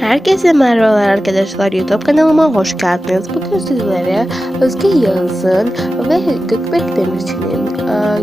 Herkese merhabalar arkadaşlar YouTube kanalıma hoş geldiniz. Bugün sizlere Özge Yağız'ın ve Gökbek Demirci'nin e,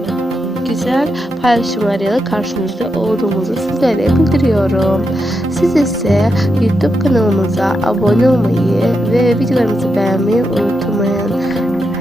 güzel paylaşımlarıyla karşınızda olduğumuzu sizlere bildiriyorum. Siz ise YouTube kanalımıza abone olmayı ve videolarımızı beğenmeyi unutmayın.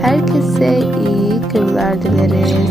Herkese iyi günler dileriz.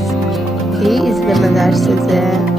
İyi izlemeler size.